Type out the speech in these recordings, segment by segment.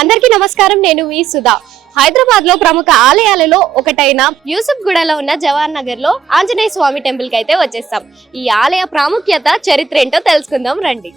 అందరికీ నమస్కారం నేను మీ సుధా. హైదరాబాద్లో ప్రముఖ ఆలయాలలో ఒకటైన యూసుఫ్ గూడలో ఉన్న జవహర్ నగర్లో ఆంజనేయ స్వామి టెంపుల్కి అయితే వచ్చేస్తాం. ఈ ఆలయ ప్రాముఖ్యత చరిత్ర ఏంటో తెలుసుకుందాం రండి.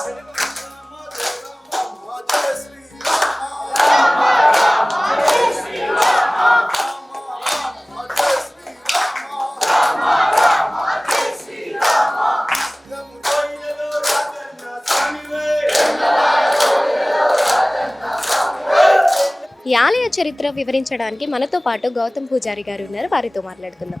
ఈ ఆలయ చరిత్ర వివరించడానికి మనతో పాటు గౌతమ్ పూజారి గారు ఉన్నారు. వారితో మాట్లాడుకుందాం.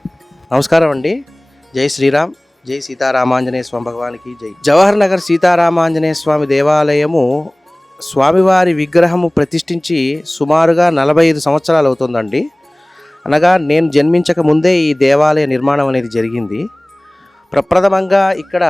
నమస్కారం అండి. జై శ్రీరామ్. జై సీతారామాంజనేయ స్వామి భగవానికి జై. జవహర్ నగర్ సీతారామాంజనేయ స్వామి దేవాలయము స్వామివారి విగ్రహము ప్రతిష్ఠించి సుమారుగా నలభై ఐదు సంవత్సరాలు అవుతుందండి. అనగా నేను జన్మించక ముందే ఈ దేవాలయ నిర్మాణం అనేది జరిగింది. ప్రప్రథమంగా ఇక్కడ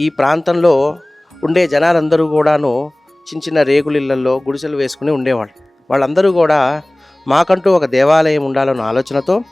ఈ ప్రాంతంలో ఉండే జనాలందరూ కూడాను చిన్న చిన్న రేకులిళ్ళల్లో గుడిసెలు వేసుకుని ఉండేవాళ్ళు. వాళ్ళందరూ కూడా మాకంటూ ఒక దేవాలయం ఉండాలన్న ఆలోచనతో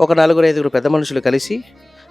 ఒక నలుగురు ఐదుగురు పెద్ద మనుషులు కలిసి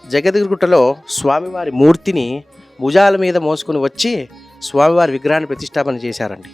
జగద్గురుగుట్టలో స్వామివారి మూర్తిని భుజాల మీద మోసుకుని వచ్చి స్వామివారి విగ్రహాన్ని ప్రతిష్టాపన చేశారండి.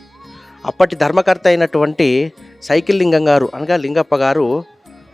అప్పటి ధర్మకర్త అయినటువంటి సైకిల్ లింగం గారు అనగా లింగప్ప గారు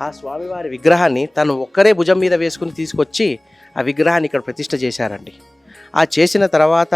ఆ స్వామివారి విగ్రహాన్ని తను ఒక్కరే భుజం మీద వేసుకుని తీసుకొచ్చి ఆ విగ్రహాన్ని ఇక్కడ ప్రతిష్ట చేశారండి. ఆ చేసిన తర్వాత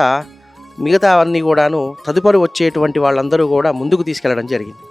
మిగతా అన్నీ కూడాను తదుపరి వచ్చేటువంటి వాళ్ళందరూ కూడా ముందుకు తీసుకెళ్ళడం జరిగింది.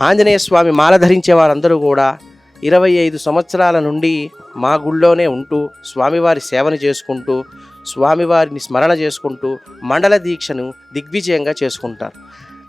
ఆంజనేయ స్వామి మాల ధరించే వారందరూ కూడా ఇరవై ఐదు సంవత్సరాల నుండి మా గుళ్ళోనే ఉంటూ స్వామివారి సేవను చేసుకుంటూ స్వామివారిని స్మరణ చేసుకుంటూ మండల దీక్షను దిగ్విజయంగా చేసుకుంటారు.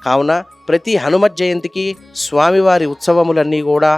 కావున ప్రతి హనుమత్ జయంతికి స్వామివారి ఉత్సవములన్నీ కూడా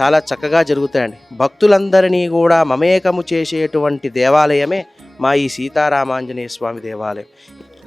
చాలా చక్కగా జరుగుతాయండి. భక్తులందరినీ కూడా మమేకము చేసేటువంటి దేవాలయమే మా ఈ సీతారామాంజనేయ స్వామి దేవాలయం.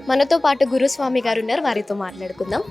మనతో పాటు గురుస్వామి గారు ఉన్నారు. వారితో మాట్లాడుకుందాం.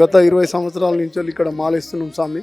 గత ఇరవై సంవత్సరాల నుంచి వెళ్ళి ఇక్కడ మాలేస్తున్నాం స్వామి.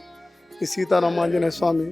ఈ సీతారామాంజనేయ స్వామి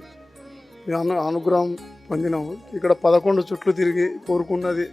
అనుగ్రహం పొందినాము. ఇక్కడ పదకొండు చుట్లు తిరిగి కోరుకున్నది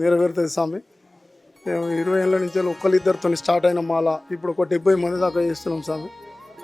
నెరవేరుతుంది స్వామి. మేము ఇరవై ఏళ్ళ నుంచి వెళ్ళి ఒక్కరిద్దరితో స్టార్ట్ అయిన మాల ఇప్పుడు ఒక డెబ్బై మంది దాకా చేస్తున్నాం స్వామి.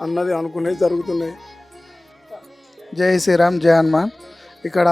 అన్నది అనుకునేవి జరుగుతున్నాయి. జై శ్రీరామ్ జై హనుమాన్. ఇక్కడ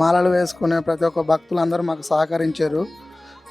మాలలు వేసుకునే ప్రతి ఒక్క భక్తులందరూ మాకు సహకరించారు.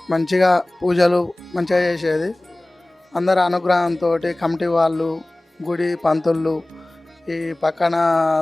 మంచిగా పూజలు మంచిగా చేసేది. అందరి అనుగ్రహంతో కమిటీ వాళ్ళు గుడి పంతులు ఈ పక్కన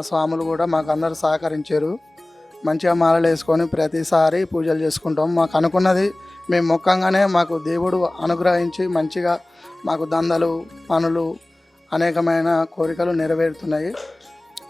స్వాములు కూడా మాకు అందరు సహకరించారు. మంచిగా మాలలు వేసుకొని ప్రతిసారి పూజలు చేసుకుంటాం. మాకు అనుకున్నది మేము మొక్కంగానే మాకు దేవుడు అనుగ్రహించి మంచిగా మాకు దందలు పనులు అనేకమైన కోరికలు నెరవేరుతున్నాయి.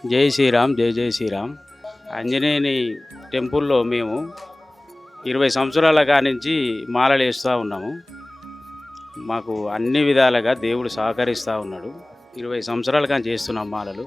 జై శ్రీరామ్ జై జై శ్రీరామ్. ఆంజనేయుని టెంపుల్లో మేము ఇరవై సంవత్సరాల కానించి మాలలు వేస్తూ ఉన్నాము. మాకు అన్ని విధాలుగా దేవుడు సహకరిస్తూ ఉన్నాడు. ఇరవై సంవత్సరాల కానీ చేస్తున్నాం మాలలు.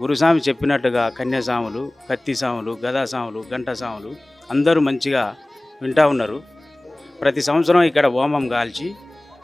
గురుస్వామి చెప్పినట్టుగా కన్యాసాములు కత్తిసాములు గదాసాములు గంటసాములు అందరూ మంచిగా వింటూ ఉన్నారు. ప్రతి సంవత్సరం ఇక్కడ హోమం కాల్చి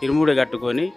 ఇరుముడి కట్టుకొని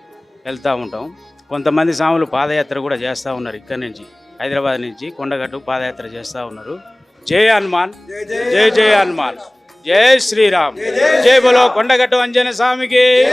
వెళ్తూ ఉంటాం. కొంతమంది సాములు పాదయాత్ర కూడా చేస్తూ ఉన్నారు ఇక్కడి నుంచి. హైదరాబాద్ నుంచి కొండగట్టు పాదయాత్ర చేస్తూ ఉన్నారు. జై హనుమాన్. జై జై హనుమాన్. జై శ్రీరామ్. జై బోలో కొండగట్టు అంజన స్వామికి.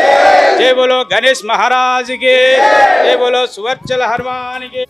జై బోలో గణేష్ మహారాజుకి. జై బోలో సువర్చల హనుమానికి